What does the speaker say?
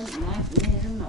你妈，你 cũng như.